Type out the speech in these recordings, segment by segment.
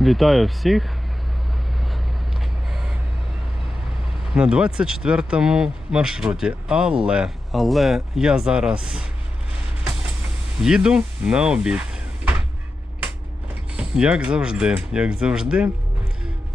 Вітаю всіх на 24-му маршруті. Але, але я зараз їду на обід. Як завжди, як завжди,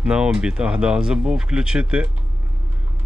на обід. Ах, да, забув включити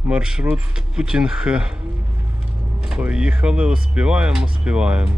маршрут Путінг. Поїхали, успіваємо, успіваємо.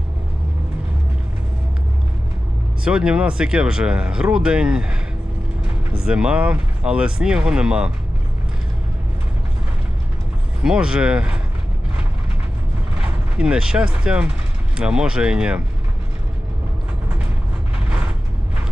Сьогодні в нас яке вже грудень, зима, але снігу нема. Може і нещастя, а може і ні.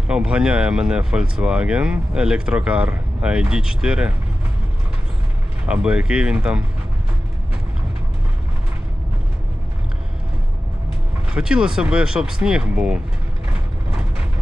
Обганяє мене Volkswagen Electrocar ID4. Або який він там. Хотілося б, щоб сніг був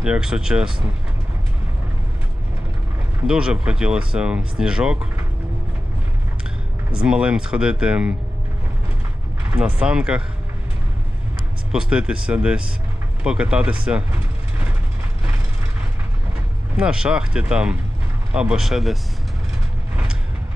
якщо чесно. Дуже б хотілося сніжок. З малим сходити на санках, спуститися десь, покататися на шахті там або ще десь.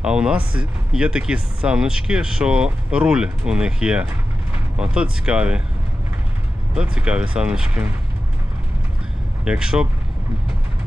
А у нас є такі саночки, що руль у них є. Ото цікаві. То цікаві саночки. Якщо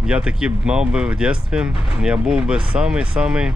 я такі б мав би в дитинстві, я був би самий-самий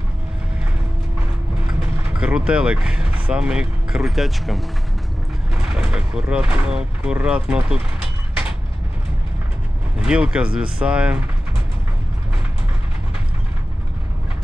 крутелик, самий крутячка. Так, акуратно, акуратно тут гілка звисає.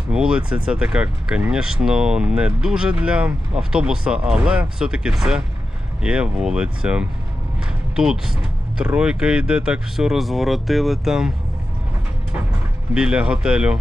Вулиця ця така, звісно, не дуже для автобуса, але все-таки це є вулиця. Тут Тройка йде, так все розворотили там біля готелю.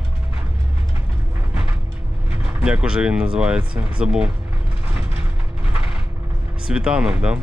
Як уже він називається? Забув. Світанок, да?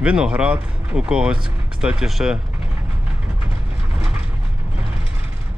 Виноград у когось, кстати, ще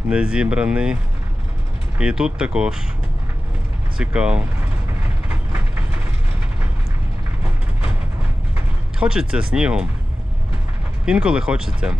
не зібраний. І тут також. Цікаво. Хочеться снігу. Інколи хочеться,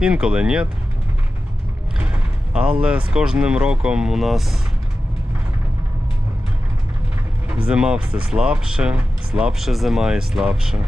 інколи ні. Але з кожним роком у нас зима все слабше, слабше зима і слабше.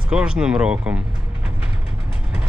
З кожним роком.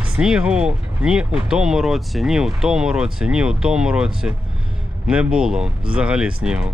Снігу ні у тому році, ні у тому році, ні у тому році не було взагалі снігу.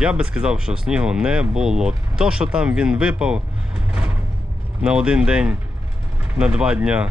Я би сказав, що снігу не було. То, що там він випав на один день, на два дня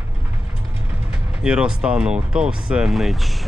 і розтанув, то все нич.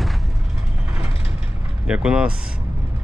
Як у нас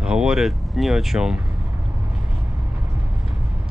говорять ні о чому.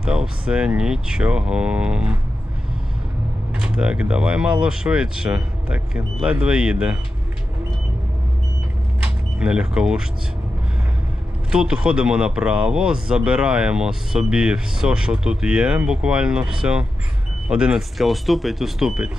То все нічого. Так, давай мало швидше. Так, ледве їде. На легковушці. Тут ходимо направо, забираємо собі все, що тут є, буквально все. Одинадцятка уступить, уступить.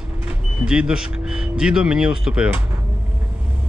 Дідуш... Дідо мені уступив.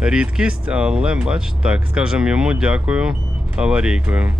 Рідкість, але бач, так, скажемо йому дякую аварійкою.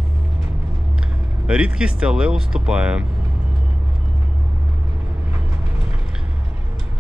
Рідкість, але уступає.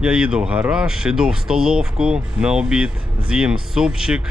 Я їду в гараж, іду в столовку на обід, з'їм супчик,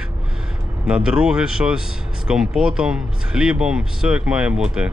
на друге щось з компотом, з хлібом, все як має бути.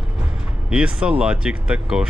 І салатик також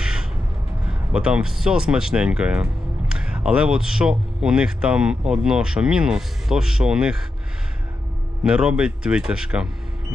бо там все смачненько. Але от що у них там одно, що мінус, то що у них не робить витяжка.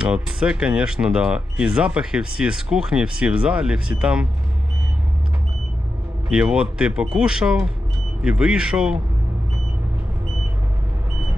От це, звісно, да. І запахи всі з кухні, всі в залі, всі там. І от ти покушав і вийшов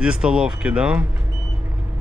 зі столовки, да?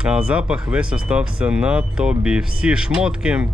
а запах весь остався на тобі. Всі шмотки,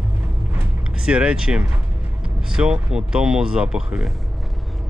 всі речі. Все у тому запахові.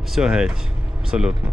Все геть, абсолютно.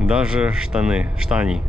Даже штани. Штані.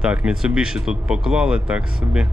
Так, Mitsubishi тут поклали так собі.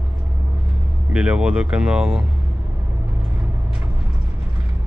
Біля водоканалу.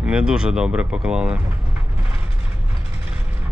Не дуже добре поклали.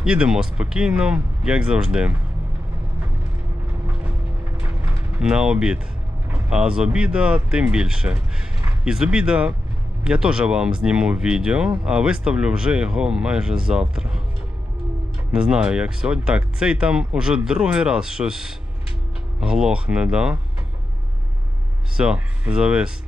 Їдемо спокійно, як завжди. На обід. А з обіда тим більше. І з обіда Я теж вам зніму відео, а виставлю вже його майже завтра. Не знаю, як сьогодні. Так, цей там уже другий раз щось глохне, да? Все, завис.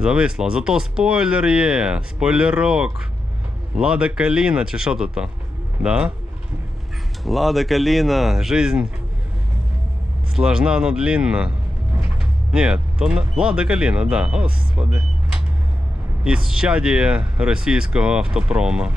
Зависло. Зато спойлер є. Спойлерок. Лада Каліна, чи що тут? Да? Лада Каліна, жизнь сложна, но длинна. Ні, то на... Лада Каліна, да, господи. Із чадія російського автопрома.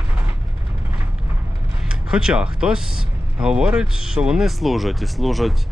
Хоча хтось говорить, що вони служать і служать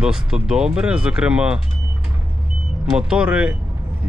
досить добре, зокрема, мотори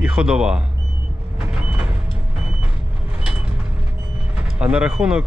і ходова. А на рахунок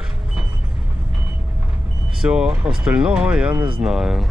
всього остального я не знаю.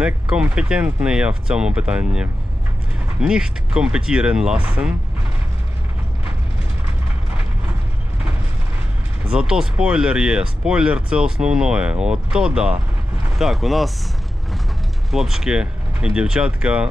Некомпетентний я в цьому питанні. Nicht kompetieren lassen. Зато спойлер є. Спойлер це основне. От то да. Так, у нас, хлопчики і дівчатка,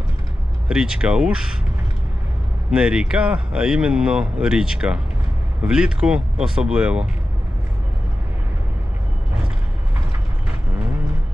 річка Уш. Не ріка, а іменно річка. Влітку особливо.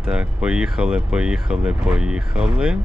Так, поїхали, поїхали, поїхали.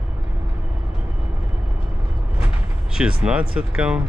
Шістнадцятка.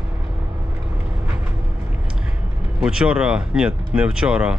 Учора, ні, не вчора.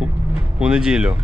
У, у неділю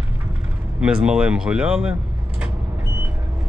ми з малим гуляли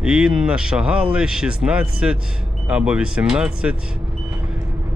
і нашагали 16 або 18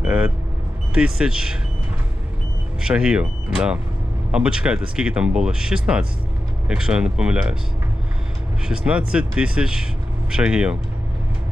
е, тисяч шагів. Да. Або чекайте, скільки там було? 16, якщо я не помиляюсь. 16 тисяч шагів.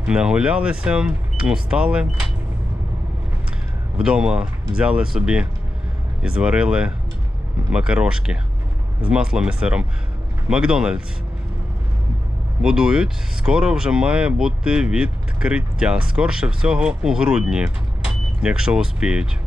Нагулялися, устали. Вдома взяли собі і зварили макарошки з маслом і сиром. Макдональдс будують, скоро вже має бути відкриття. Скорше всього у грудні, якщо успіють.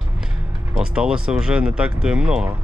Осталося вже не так то і много.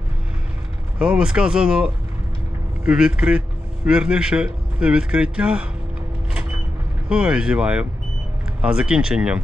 А сказано відкри... вірніше відкриття. Ой, зіваю. А закінчення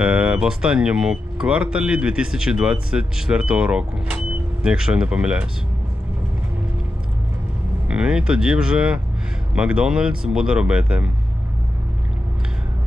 е, в останньому кварталі 2024 року, якщо я не помиляюсь. І тоді вже Макдональдс буде робити.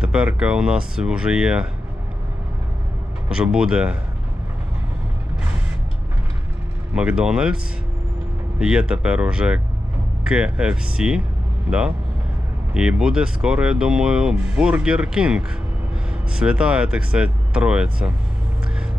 Тепер у нас вже є. Вже буде Макдональдс. Є тепер уже KFC, да? І буде скоро, я думаю, Бургер Кінг. Свята, так сказать, троїця.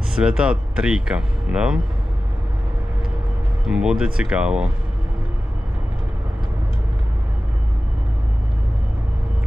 Свята трійка, да? Буде цікаво.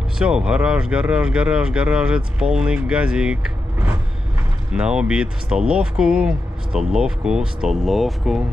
Все, гараж, гараж, гараж, гаражець, повний газик. На обід в столовку, в столовку, в столовку.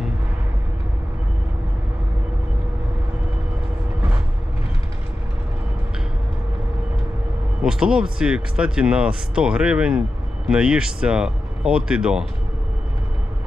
У столовці, кстати, на 100 гривень наїшся от і до.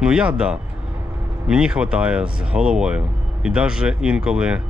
Ну я да. Мені вистачає з головою. І навіть інколи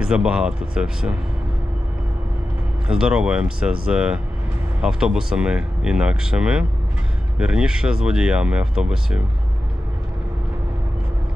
і забагато це все. Здороваємося з автобусами інакшими. Вірніше з водіями автобусів.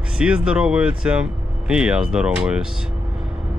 Всі здоровуються, і я здоровуюсь.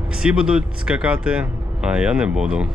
Всі будуть скакати, а я не буду.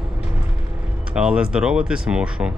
Але здороватись мушу.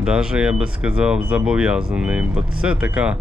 Даже я би сказав зобов'язаний, бо це така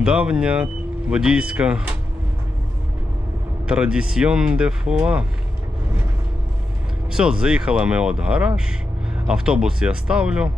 давня водійська традиціон де фуа. Все, заїхали ми от гараж. Автобус я ставлю.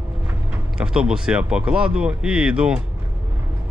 Автобус я покладу і йду.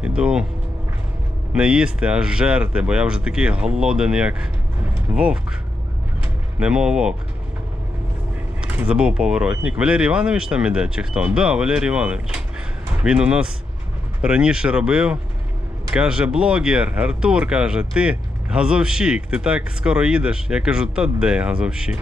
Йду не їсти, а жерти, бо я вже такий голоден, як вовк. Немо вовк. Забув поворотник. Валерій Іванович там іде, чи хто? Да, Валерій Іванович. Він у нас раніше робив. Каже, блогер, Артур каже, ти газовщик, ти так скоро їдеш. Я кажу, та де газовщик?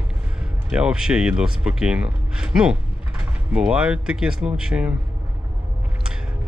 Я взагалі їду спокійно. Ну, бувають такі случаї.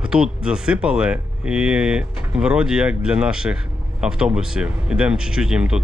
Тут засипали і вроді як для наших автобусів. Ідемо чуть-чуть їм тут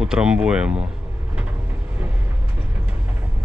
утрамбуємо.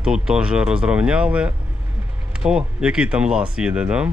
Тут теж розрівняли. О, який там лаз їде, да?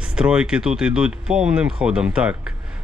Стройки тут йдуть повним ходом. Так,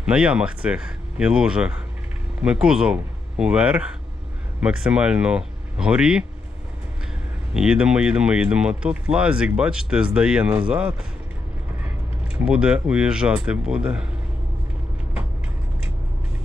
на ямах цих і лужах ми кузов уверх, максимально горі. Їдемо, їдемо, їдемо. Тут лазик, бачите, здає назад. Буде уїжджати, буде.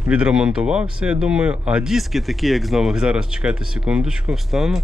Відремонтувався, я думаю. А диски такі, як з нових. Зараз чекайте секундочку, встану.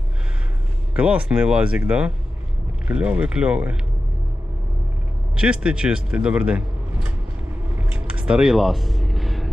Класний лазик, да? Кльовий, кльовий. Чистий, чистий, добрий день. Старий лаз.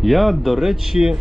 Я, до речі,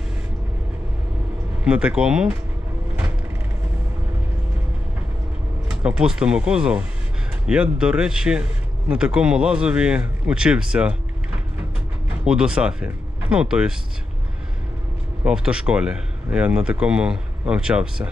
на такому. Опустимо козов. Я, до речі, на такому лазові учився у Досафі. Ну, тобто в автошколі. Я на такому навчався.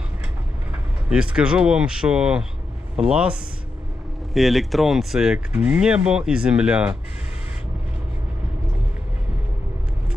І скажу вам, що лаз і електрон це як небо і земля.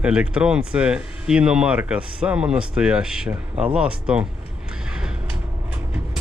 Електрон це іномарка, сама настояща, а лаз то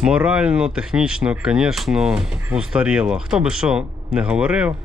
морально, технічно, звісно, устаріло. Хто би що не говорив,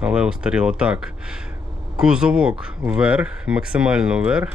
але устаріло. Так. Кузовок вверх, максимально вверх.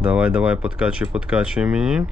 Давай, давай, подкачуй, подкачуй мені.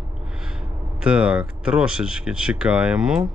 Так, трошечки чекаємо.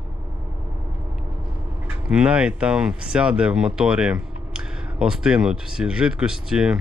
Най там сяде в моторі, остинуть всі жидкості.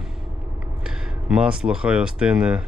Масло хай остине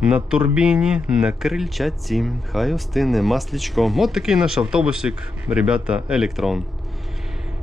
на турбіні, на крильчатці. Хай остине маслічко. От такий наш автобусик, ребята, електрон.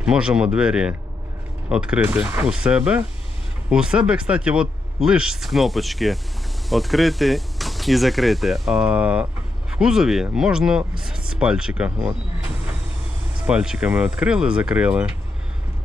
Можемо двері відкрити у себе. У себе, кстати, от лише з кнопочки відкрити і закрити. А в кузові можна з, пальчика. От. З пальчиками відкрили, закрили.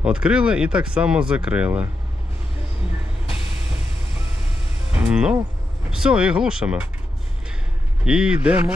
Відкрили і так само закрили. Ну, все, і глушимо. І йдемо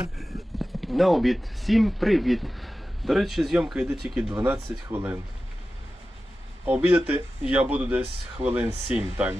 на обід. Всім привіт! До речі, зйомка йде тільки 12 хвилин. Обідати я буду десь хвилин 7. Так,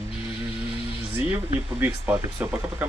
з'їв і побіг спати. Все, пока-пока.